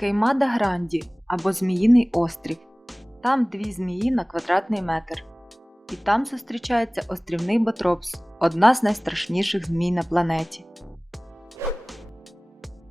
Кеймада Гранді або Зміїний острів. Там дві змії на квадратний метр. І там зустрічається острівний Ботропс одна з найстрашніших змій на планеті.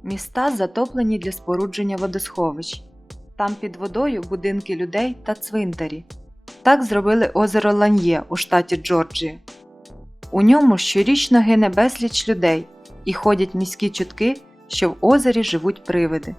Міста затоплені для спорудження водосховищ. Там під водою будинки людей та цвинтарі. Так зробили озеро Ланьє у штаті Джорджія. У ньому щорічно гине безліч людей і ходять міські чутки, що в озері живуть привиди.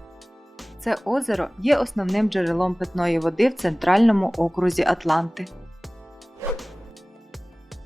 Це озеро є основним джерелом питної води в центральному окрузі Атланти.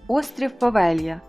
Острів Павелія.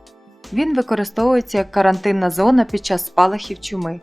Він використовується як карантинна зона під час спалахів чуми.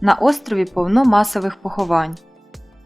На острові повно масових поховань.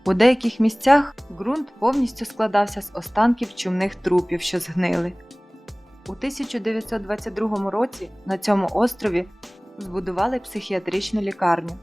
У деяких місцях ґрунт повністю складався з останків чумних трупів, що згнили. У 1922 році на цьому острові збудували психіатричну лікарню.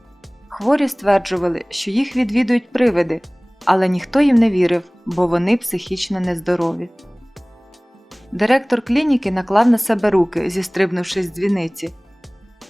Хворі стверджували, що їх відвідують привиди, але ніхто їм не вірив, бо вони психічно нездорові. Директор клініки наклав на себе руки, зістрибнувши з дзвіниці.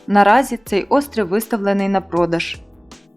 Наразі цей острів виставлений на продаж.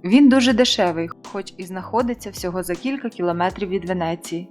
Він дуже дешевий, хоч і знаходиться всього за кілька кілометрів від Венеції.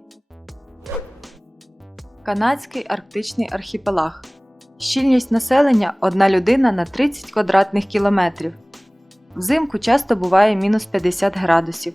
Канадський арктичний архіпелаг. Щільність населення одна людина на 30 квадратних кілометрів. Взимку часто буває мінус 50 градусів.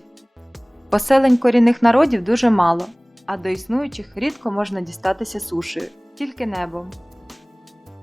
Поселень корінних народів дуже мало, а до існуючих рідко можна дістатися сушею, тільки небом.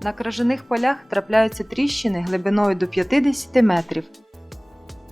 На кражаних полях трапляються тріщини глибиною до 50 метрів.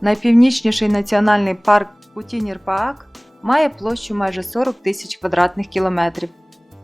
Найпівнічніший національний парк Путінір-Паак має площу майже 40 тисяч квадратних кілометрів.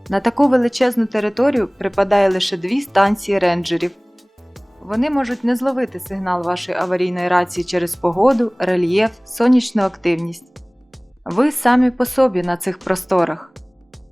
На таку величезну територію припадає лише дві станції рейнджерів. Вони можуть не зловити сигнал вашої аварійної рації через погоду, рельєф, сонячну активність. Ви самі по собі на цих просторах.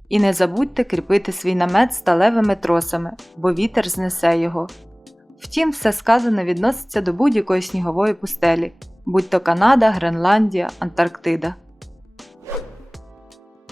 І не забудьте кріпити свій намет сталевими тросами, бо вітер знесе його. Втім, все сказане відноситься до будь-якої снігової пустелі, будь то Канада, Гренландія, Антарктида.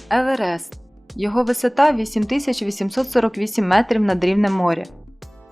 Еверест. Його висота 8848 метрів над рівнем моря.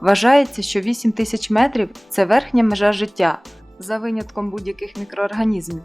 Вважається, що 8000 метрів це верхня межа життя, за винятком будь-яких мікроорганізмів.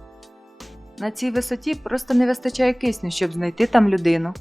На цій висоті просто не вистачає кисню, щоб знайти там людину.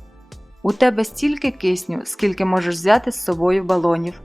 У тебе стільки кисню, скільки можеш взяти з собою балонів,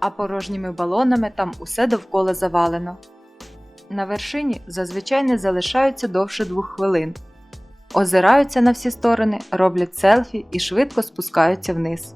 а порожніми балонами там усе довкола завалено. На вершині зазвичай не залишаються довше двох хвилин. Озираються на всі сторони, роблять селфі і швидко спускаються вниз.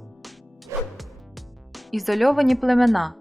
Ізольовані племена.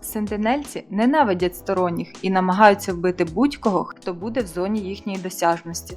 Сентинельці ненавидять сторонніх і намагаються вбити будь-кого, хто буде в зоні їхньої досяжності.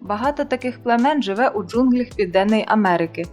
Багато таких племен живе у джунглях Південної Америки.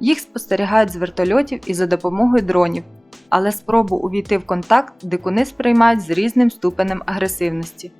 Їх спостерігають з вертольотів і за допомогою дронів, але спробу увійти в контакт дикуни сприймають з різним ступенем агресивності.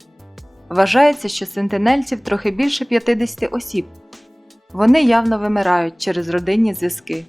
Вважається, що сентинельців трохи більше 50 осіб. Вони явно вимирають через родинні зв'язки.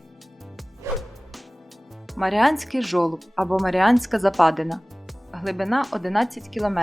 Маріанський жолуб або Маріанська западина. Глибина 11 км.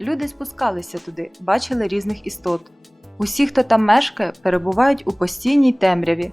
Люди спускалися туди, бачили різних істот. Усі, хто там мешкає, перебувають у постійній темряві.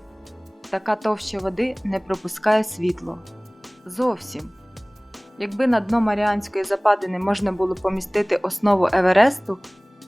Така товща води не пропускає світло. Зовсім. Якби на дно Маріанської западини можна було помістити основу Евересту,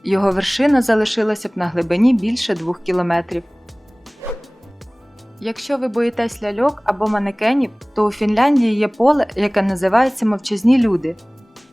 його вершина залишилася б на глибині більше 2 кілометрів. Якщо ви боїтесь ляльок або манекенів, то у Фінляндії є поле, яке називається Мовчазні люди.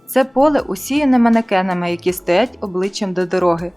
Це поле усіяне манекенами, які стоять обличчям до дороги.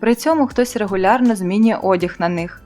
При цьому хтось регулярно змінює одяг на них.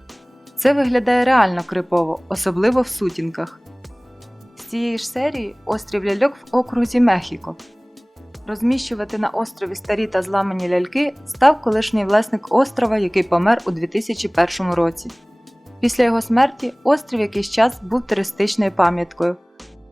Це виглядає реально крипово, особливо в сутінках. З цієї ж серії острів ляльок в окрузі Мехіко. Розміщувати на острові старі та зламані ляльки став колишній власник острова, який помер у 2001 році. Після його смерті острів якийсь час був туристичною пам'яткою,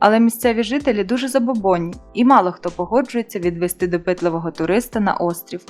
але місцеві жителі дуже забобонні і мало хто погоджується відвести допитливого туриста на острів.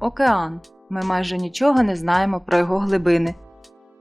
Океан. Ми майже нічого не знаємо про його глибини.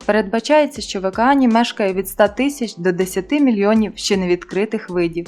Передбачається, що в океані мешкає від 100 тисяч до 10 мільйонів ще невідкритих видів.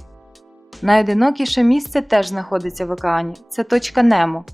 Найодинокіше місце теж знаходиться в океані це точка Немо.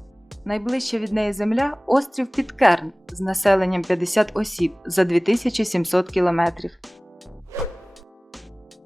Найближча від неї земля острів Підкерн з населенням 50 осіб за 2700 кілометрів.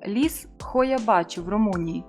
Ліс Хоя Бачу в Румунії.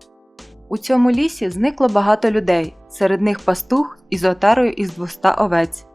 У цьому лісі зникло багато людей, серед них пастух із отарою із 200 овець.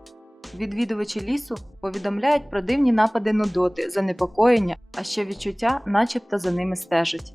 Відвідувачі лісу повідомляють про дивні напади нудоти, занепокоєння, а ще відчуття, начебто за ними стежать.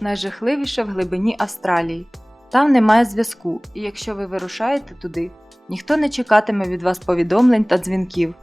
Найжахливіше в глибині Австралії. Там немає зв'язку, і якщо ви вирушаєте туди, ніхто не чекатиме від вас повідомлень та дзвінків.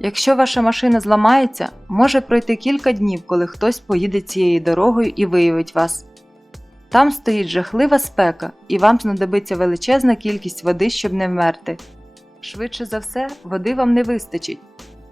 Якщо ваша машина зламається, може пройти кілька днів, коли хтось поїде цією дорогою і виявить вас. Там стоїть жахлива спека, і вам знадобиться величезна кількість води, щоб не вмерти. Швидше за все, води вам не вистачить.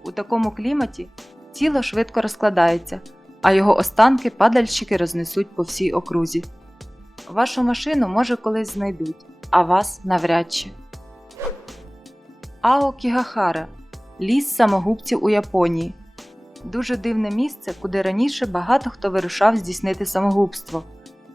У такому кліматі тіло швидко розкладається, а його останки падальщики рознесуть по всій окрузі. Вашу машину може колись знайдуть, а вас навряд чи. Ао Кігахара ліс самогубців у Японії. Дуже дивне місце, куди раніше багато хто вирушав здійснити самогубство,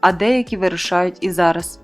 а деякі вирушають і зараз.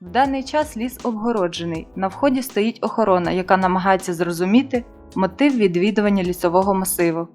В даний час ліс обгороджений, на вході стоїть охорона, яка намагається зрозуміти мотив відвідування лісового масиву.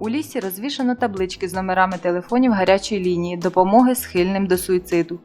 У лісі розвішано таблички з номерами телефонів гарячої лінії допомоги схильним до суїциду.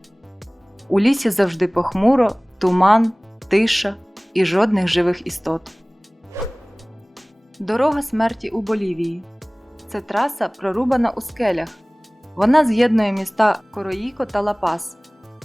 У лісі завжди похмуро, туман, тиша і жодних живих істот. Дорога смерті у Болівії. Це траса прорубана у скелях. Вона з'єднує міста Короїко та Лапас,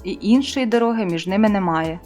і іншої дороги між ними немає.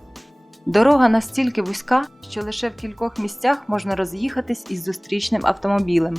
Дорога настільки вузька, що лише в кількох місцях можна роз'їхатись із зустрічним автомобілем.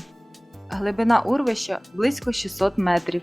Глибина урвища близько 600 метрів.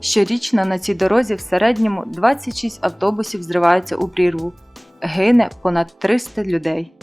Щорічно на цій дорозі в середньому 26 автобусів зриваються у прірву. Гине понад 300 людей.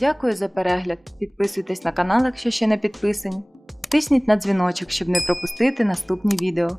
Дякую за перегляд. Підписуйтесь на канал, якщо ще не підписані. Тисніть на дзвіночок, щоб не пропустити наступні відео.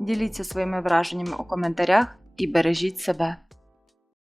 Діліться своїми враженнями у коментарях і бережіть себе.